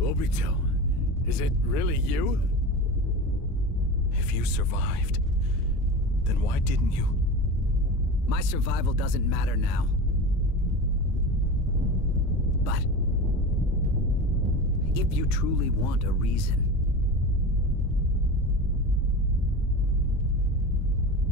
Obito, is it really you? If you survived, then why didn't you? My survival doesn't matter now. But... If you truly want a reason...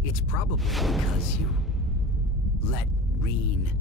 It's probably because you... let Rin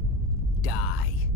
die.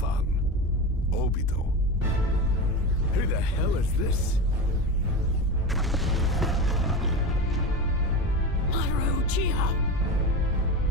Should. Obito. Who the hell is this? Madara Uchiha!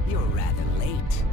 You're rather late.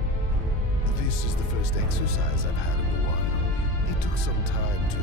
This is the first exercise I've had in a while. It took some time to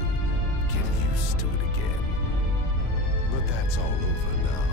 get used to it again. But that's all over now.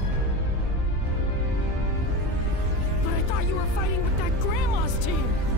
But I thought you were fighting with that grandma's team!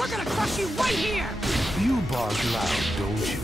We're gonna crush you right here! You bark loud, don't you?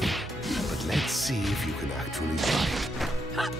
But let's see if you can actually fight.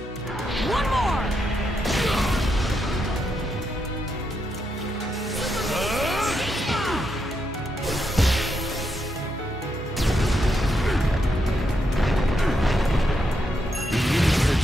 One more!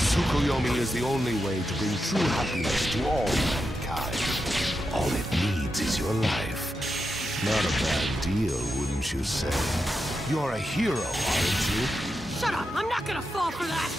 Tsukuyomi is the only way to bring true happiness to all mankind. All it needs is your life. Not a bad deal, wouldn't you say? You're a hero, aren't you? Shut up! I'm not gonna fall for that!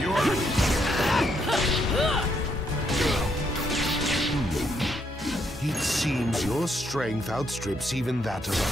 You're. It seems your strength outstrips even that of a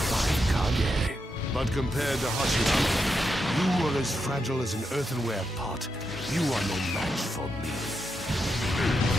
Kage. But compared to Hashirama, you are as fragile as an earthenware pot. You are no match for me.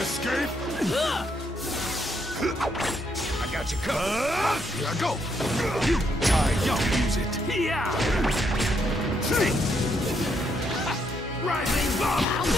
You won't escape? I got you covered. Uh? Here I go. You try, you use it. Yeah! Rising bomb. I'll do it!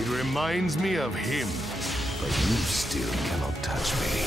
It reminds me of him. But you still cannot touch me.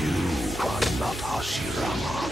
You are not Hashirama.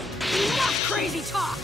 Enough crazy talk!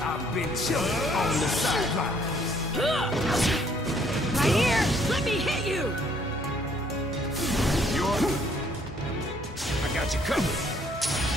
I've been chilling on the sideline. Right here! Let me hit you! You're... I got you covered.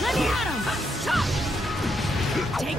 Let me at him! Chop! Take...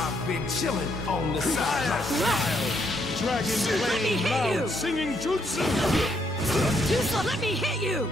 I've been chilling on the sideline. Dragon playing loud, singing jutsu. Slow! Let me hit you!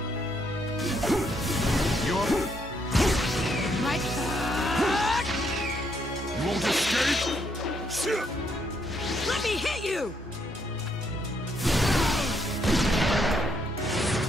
You're... Right... You won't escape? Let me hit you!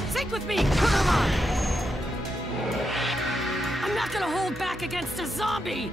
Sync with me, Kurama! I'm not gonna hold back against a zombie!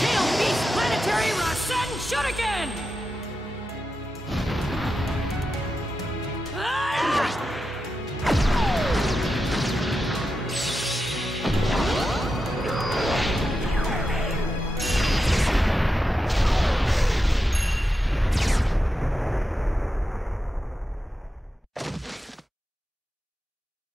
Tail Beast Planetary Rasen Shuriken!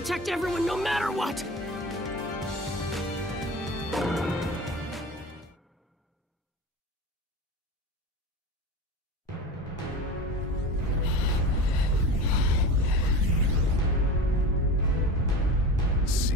Protect everyone no matter what. See,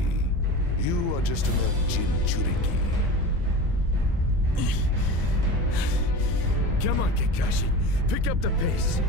you are just another Jinchuriki. Come on, Kakashi. Pick up the pace.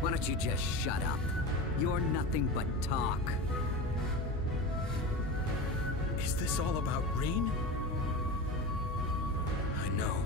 Why don't you just shut up? You're nothing but talk. Is this all about Rin? I know.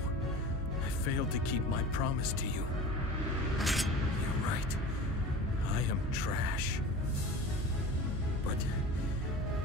I failed to keep my promise to you. You're right. I am trash. But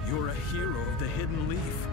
you're a hero of the Hidden Leaf.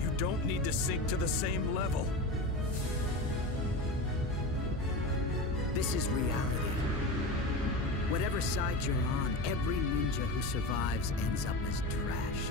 You don't need to sink to the same level. This is reality. Whatever side you're on, every ninja who survives ends up as trash.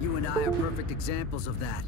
You and I are perfect examples of that.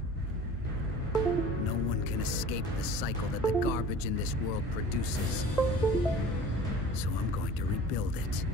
No one can escape the cycle that the garbage in this world produces. So I'm going to rebuild it.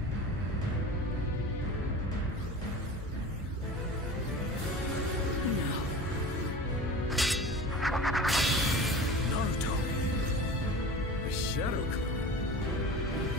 Shadow Clone.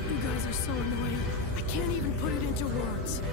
You guys are so annoying. I can't even put it into words.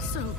So,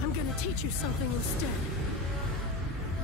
I'm gonna teach you something instead.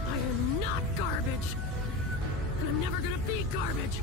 I am not garbage. And I'm never gonna be garbage.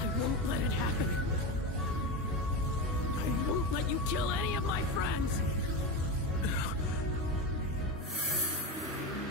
I won't let it happen. I won't let you kill any of my friends.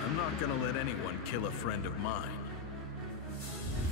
I'm not gonna let anyone kill a friend of mine.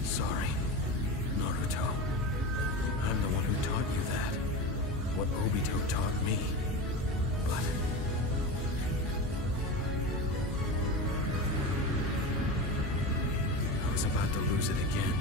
Sorry, Naruto. I'm the one who taught you that. What Obito taught me. But... I was about to lose it again.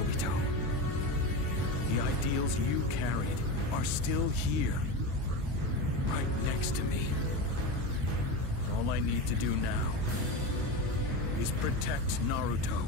Obito. The ideals you carried are still here. Right next to me. All I need to do now is protect Naruto.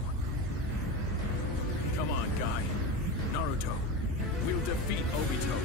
Come on, Guy. Naruto, we'll defeat Obito.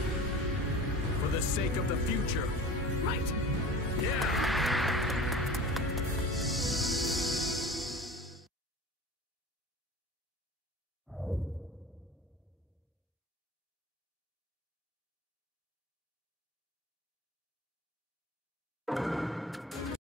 For the sake of the future. Right. Yeah!